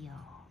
귀여워.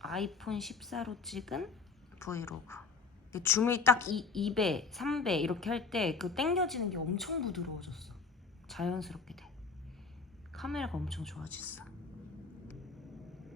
아이폰 14로 찍은 브이로그. 줌이 딱 2, 배 3배 이렇게 할 때그 당겨지는 게 엄청 부드러워졌어. 자연스럽게 돼. 카메라가 엄청 좋아졌어.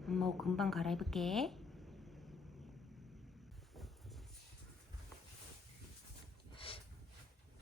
엄마 옷 금방 갈아입을게.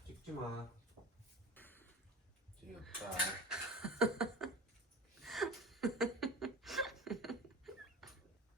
찍지 마. 재미없다.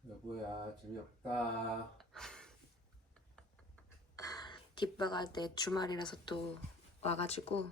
여보야 재미없다. 뒷바가 내 주말이라서 또 와가지고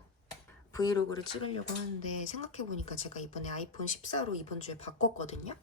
브이로그를 찍으려고 하는데 생각해보니까 제가 이번에 아이폰 14로 이번 주에 바꿨거든요.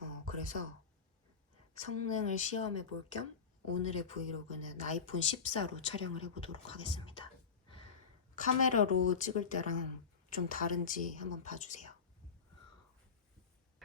어, 그래서 성능을 시험해 볼 겸 오늘의 브이로그는 아이폰 14로 촬영을 해보도록 하겠습니다. 카메라로 찍을 때랑 좀 다른지 한번 봐주세요.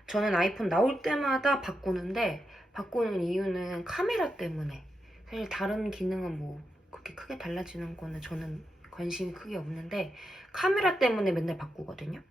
저는 아이폰 나올 때마다 바꾸는데 바꾸는 이유는 카메라 때문에 사실 다른 기능은 뭐 그렇게 크게 달라지는 거는 저는 관심이 크게 없는데 카메라 때문에 맨날 바꾸거든요.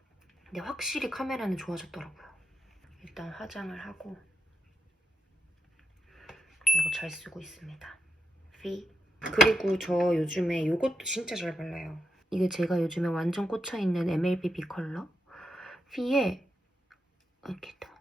근데 확실히 카메라는 좋아졌더라고요. 일단 화장을 하고 이거 잘 쓰고 있습니다. 피. 그리고 저 요즘에 이것도 진짜 잘 발라요. 이게 제가 요즘에 완전 꽂혀있는 MLB B 컬러 피에 이렇게 또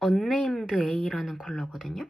언네임드 A라는 컬러거든요.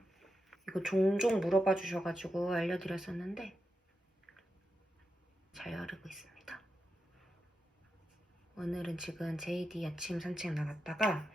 이거 종종 물어봐 주셔가지고 알려드렸었는데 잘 바르고 있습니다. 오늘은 지금 JD 아침 산책 나갔다가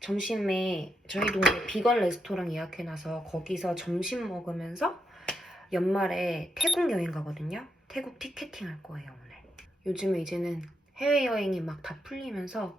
점심에 저희 동네 비건 레스토랑 예약해놔서 거기서 점심 먹으면서 연말에 태국 여행 가거든요. 태국 티켓팅 할 거예요 오늘. 요즘에 이제는 해외여행이 막 다 풀리면서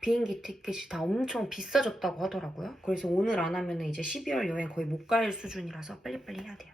비행기 티켓이 다 엄청 비싸졌다고 하더라고요. 그래서 오늘 안 하면 이제 12월 여행 거의 못 갈 수준이라서 빨리빨리 해야 돼요.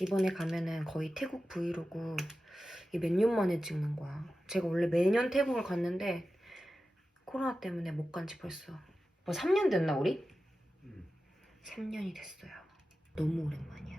이번에 가면은 거의 태국 브이로그 몇 년 만에 찍는 거야. 제가 원래 매년 태국을 갔는데 코로나 때문에 못 간 지 벌써 뭐 3년 됐나 우리? 음. 3년이 됐어요. 너무 오랜만이야.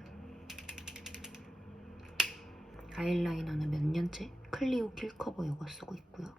아이라이너는 몇 년째? 클리오 킬커버 이거 쓰고 있고요.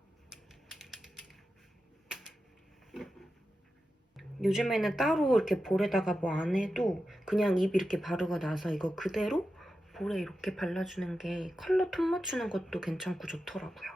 요즘에는 따로 이렇게 볼에다가 뭐 안 해도 그냥 입 이렇게 바르고 나서 이거 그대로 볼에 이렇게 발라주는 게 컬러 톤 맞추는 것도 괜찮고 좋더라고요.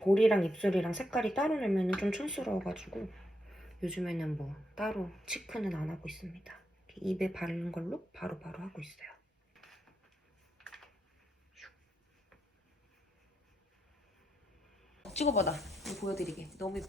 볼이랑 입술이랑 색깔이 따로 내면 좀 촌스러워가지고 요즘에는 뭐 따로 치크는 안 하고 있습니다. 입에 바르는 걸로 바로바로 하고 있어요. 찍어봐 나 보여드리게 너무 예뻐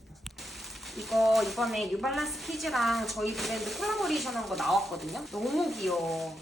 이거 이번에 뉴발란스 키즈랑 저희 브랜드 콜라보레이션 한 거 나왔거든요 너무 귀여워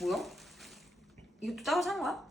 뭐야? 이것도 따로 산 거야?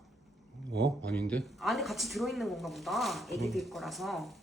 어? 아닌데? 안에 같이 들어있는 건가 보다 애기들 거라서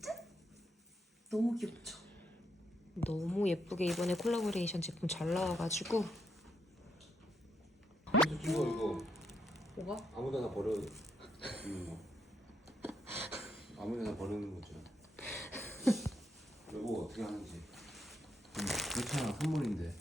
짠! 너무 귀엽죠? 너무 예쁘게 이번에 콜라보레이션 제품 잘 나와가지고 이거 이거 뭐가? 아무데나 버려. 음, 뭐. 아무데나 버리는 거죠. 여보 어떻게 하는지. 음, 괜찮아 선물인데.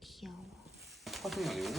귀여워 파송이 아니구나.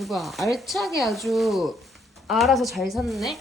이봐 알차게 아주 알아서 잘 샀네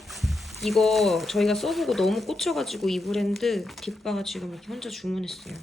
이거 저희가 써보고 너무 꽂혀가지고 이 브랜드 뒷바가 지금 이렇게 혼자 주문했어요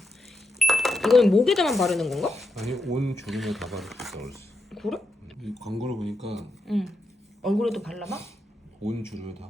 이거는 목에다만 바르는 건가? 아니 온 주름에 다 바를 수 있어. 얼스. 그래? 이 광고를 보니까 응 얼굴에도 발라봐? 온 주름에 다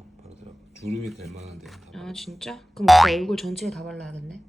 주름이 될 만한데 다 아. 진짜? 그럼 오빠 얼굴 전체에 다 발라야겠네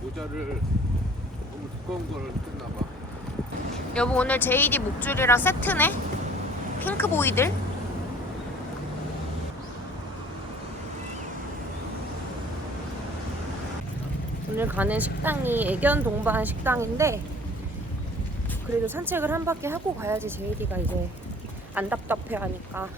모자를 너무 두꺼운 걸 뜯나 봐. 여보 오늘 JD 목줄이랑 세트네 핑크보이들 오늘 가는 식당이 애견 동반 식당인데 그래도 산책을 한 바퀴 하고 가야지 JD가 이제 안 답답해 하니까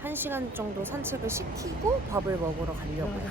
한 시간 정도 산책을 시키고 밥을 먹으러 가려고요.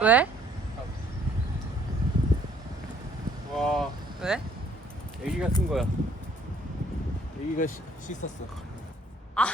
왜? 왜? 애기가 쓴 거야. 애기가 씻- 씻었어. 뭐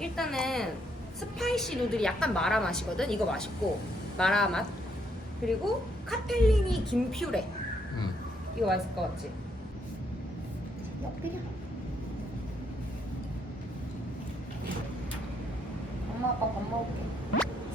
일단은 스파이시 누들이 약간 마라 맛이거든. 이거 맛있고 마라 맛. 그리고 카펠리니 김 퓨레. 응. 이거 맛있을 것 같지? 엎드려. 엄마 아빠 밥 먹을게.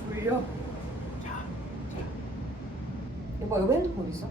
졸려. 여보 여기 핸드폰 있어?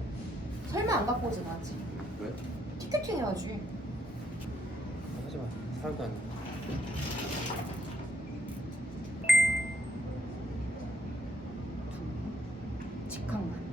설마 안 갖고 오진 않지? 왜? 티켓팅 해야지. 하지 마. 사람도 안. 직항만.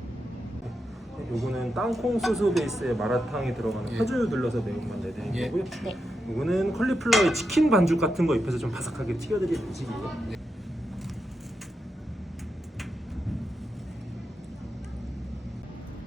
요거는 땅콩 소스 베이스에 마라탕이 들어가는 예. 파주유 둘러서 매운맛 내드린 예. 거고요. 네. 요거는 컬리플라워에 치킨 반죽 같은 거 입혀서 좀 바삭하게 튀겨드리는 음식이에요.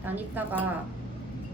난 이따가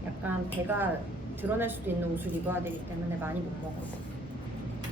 약간 배가 드러날 수도 있는 옷을 입어야 되기 때문에 많이 못 먹어.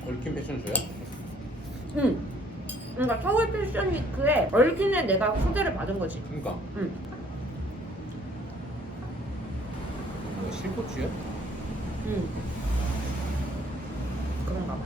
얼킨 패션쇼야? 응. 그러니까 서울 패션 위크에 얼킨에 내가 초대를 받은 거지. 그러니까. 응. 뭐 실코치야? 응. 그런가 봐.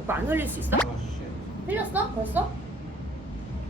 오빠 안 흘릴 수 있어? 아 씨. 흘렸어? 벌써?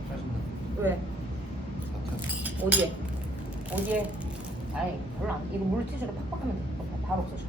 짜증나. 왜? 사차. 어디에? 어디에? 아이 별로 안. 이거 물티슈로 팍팍 하면 돼. 바- 바로 없어져.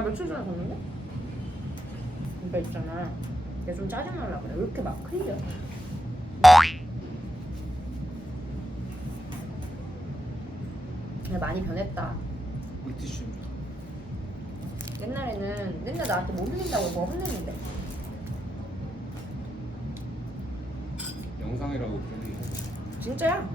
나 며칠 전에 걷는데? 근데 있잖아. 내가 좀 짜증나려 그래. 왜 이렇게 막 흘려? 근데 많이 변했다. 물티슈. 옛날에는 맨날 나한테 못 흘린다고 뭐 혼냈는데 영상이라고 그러니 진짜야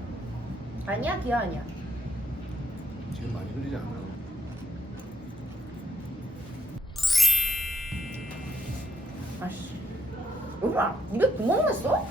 아니야 기아 아니야 지금 많이 흘리지 않아. 여보야 입에 구멍 났어?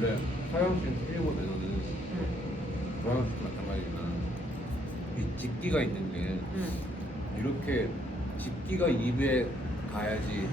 원래 틀리고 내서는 응, 화장실 마찬가지지만 이 집기가 있는데 응. 이렇게 집기가 입에 가야지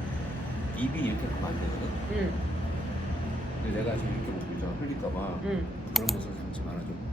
입이 이렇게 가면 안 되거든. 응, 근데 내가 지금 이렇게 있잖아 흘릴까봐 응. 그런 모습을 참지 말아줘.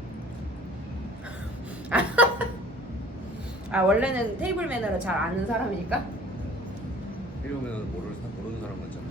아 원래는 테이블 매너를 잘 아는 사람이니까? 이러면 모르는 사- 모르는 사람 같잖아.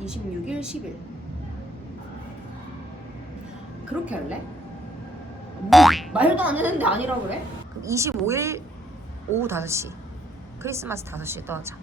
이십육일 10일 그렇게 할래? 뭐, 말도 안 했는데 아니라 그래? 그럼 25일 오후 5시 크리스마스 5시에 떠나자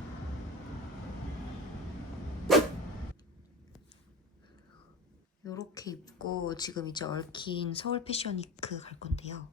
요렇게 입고 지금 이제 얽힌 서울 패션위크 갈 건데요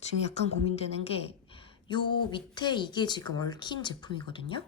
지금 약간 고민되는 게 요 밑에 이게 지금 얽힌 제품이거든요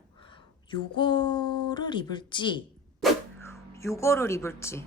요거를 입을지 요거를 입을지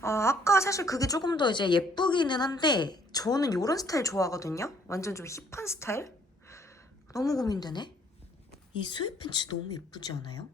아, 아까 사실 그게 조금 더 이제 예쁘기는 한데 저는 요런 스타일 좋아하거든요. 완전 좀 힙한 스타일? 너무 고민되네. 이 스웨 팬츠 너무 예쁘지 않아요?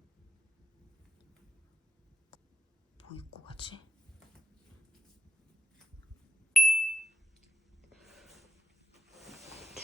뭐 입고 가지?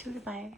출발.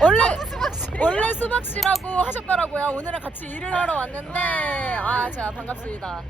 원래 원래 수박 씨라고 하셨더라고요. 오늘은 같이 일을 하러 왔는데 아, 자 반갑습니다.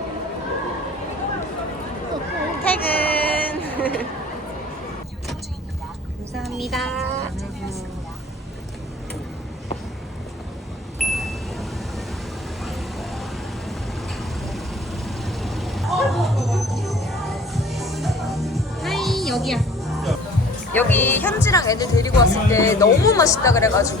현지랑 애들 데리고 왔을 때 너무 맛있다 그래가지고.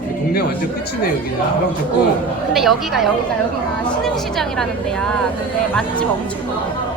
동네 완전 끝이네 여기는 하방적고 근데 여기가 여기가 여기가 신흥시장이라는 데야. 근데 맛집 엄청 많아.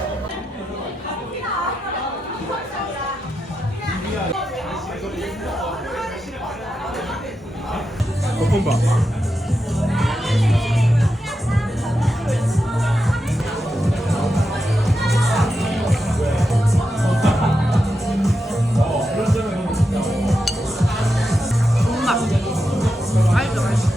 볶음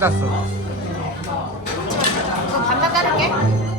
끝났어 그럼 반반 자를게.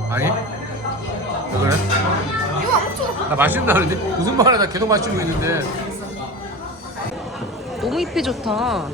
아니? 왜 그래? 나 마신다 그러는데 무슨 말을 나 계속 마시고 있는데 너무 잎이 좋다.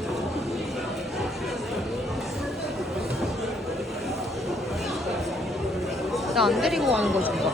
나 안 데리고 가는 거좀 봐.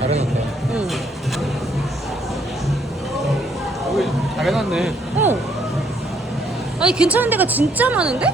잘해놨다 응. 잘 해놨네 어. 아니 괜찮은 데가 진짜 많은데?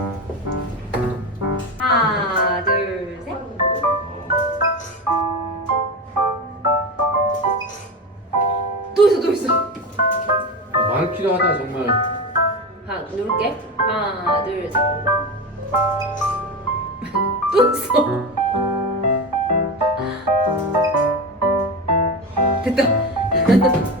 됐다.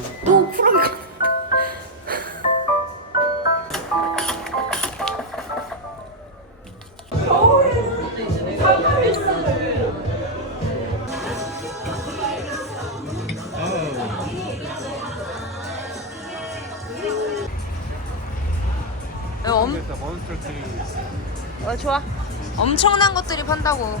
헉,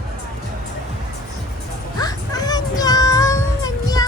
안녕, 안녕.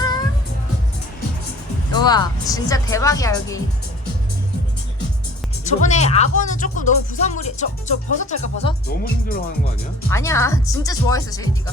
우와 진짜 대박이야 여기 저번에 악어는 조금 너무 부산물이 저, 저 버섯 할까 버섯? 너무 힘들어 하는 거 아니야? 아니야 진짜 좋아했어 제이디가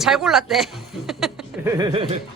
잘 골랐대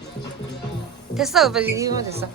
됐어 오빠 이거면 됐어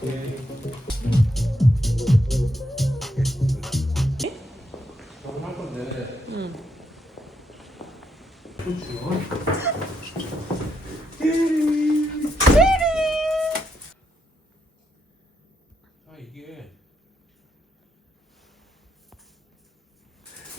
아 이게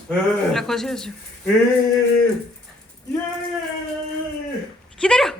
나 거실해줘 기다려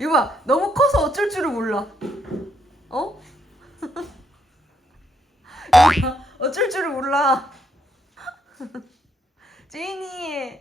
이거 봐 너무 커서 어쩔 줄을 몰라 어? 이거 봐, 어쩔 줄을 몰라 제인이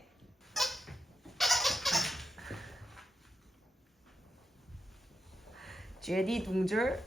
제디 동절